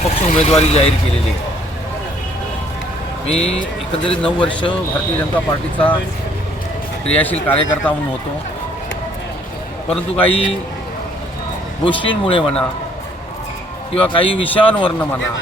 अपक्ष उमेदवारी जाहीर केलेली. आहे मी एकंदरीत नऊ वर्ष भारतीय जनता पार्टीचा क्रियाशील कार्यकर्ता म्हणून होतो. परंतु काही गोष्टींमुळे म्हणा किंवा काही विषयांवरनं म्हणा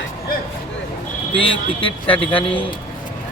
ती तिकीट त्या ठिकाणी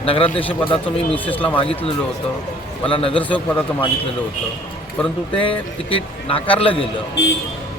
नगराध्यक्षपदाचं मी मिसेसला मागितलेलं होतं. मला नगरसेवक पदाचं मागितलेलं होतं. परंतु ते तिकीट नाकारलं गेलं.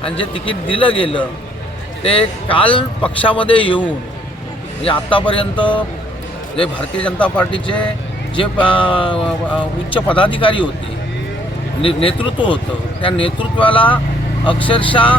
आणि जे तिकीट दिलं गेलं ते काल पक्षामध्ये येऊन म्हणजे आत्तापर्यंत जे भारतीय जनता पार्टीचे जे उच्च पदाधिकारी होते ने नेतृत्व होतं त्या नेतृत्वाला अक्षरशः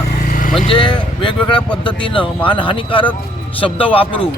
म्हणजे वेगवेगळ्या पद्धतीनं मानहानिकारक शब्द वापरून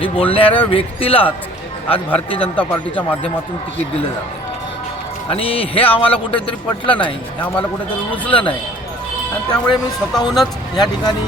ही बोलणाऱ्या व्यक्तीलाच आज भारतीय जनता पार्टीच्या माध्यमातून तिकीट दिलं जातं. आणि हे आम्हाला कुठेतरी पटलं नाही हे आम्हाला कुठेतरी रुचलं नाही. आणि त्यामुळे मी स्वतःहूनच या ठिकाणी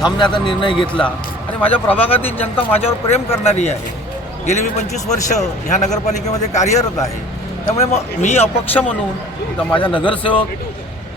थांबण्याचा निर्णय घेतला. आणि माझ्या प्रभागातील जनता माझ्यावर प्रेम करणारी आहे. गेली मी पंचवीस वर्ष ह्या नगरपालिकेमध्ये कार्यरत आहे. त्यामुळे मग मी अपक्ष म्हणून तर माझा नगरसेवक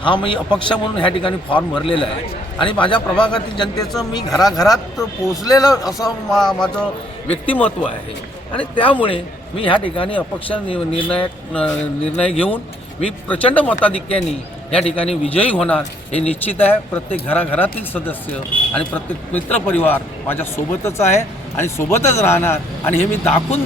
हा मी अपक्ष म्हणून ह्या ठिकाणी फॉर्म भरलेला आहे. आणि माझ्या प्रभागातील जनतेचं मी घराघरात पोचलेलं असं मा माझं व्यक्तिमत्व आहे. आणि त्यामुळे मी ह्या ठिकाणी अपक्ष नि निर्णायक न- निर्णय घेऊन मी प्रचंड मताधिक्याने या ठिकाणी विजयी होणार हे निश्चित आहे. प्रत्येक घराघरातील सदस्य आणि प्रत्येक मित्रपरिवार माझ्या सोबतच आहे आणि सोबतच राहणार आणि हे मी दाखवून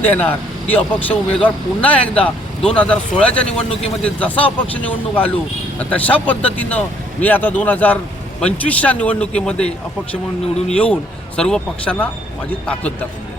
देणार की अपक्ष उमेदवार पुन्हा एकदा दोन हजार सोळाच्या निवडणुकीमध्ये जसा अपक्ष निवडणूक आलो तशा पद्धतीनं मी आता दोन हजार पंचवीसच्या निवडणुकीमध्ये अपक्ष म्हणून निवडून येऊन सर्व पक्षांना माझी ताकद दाखवली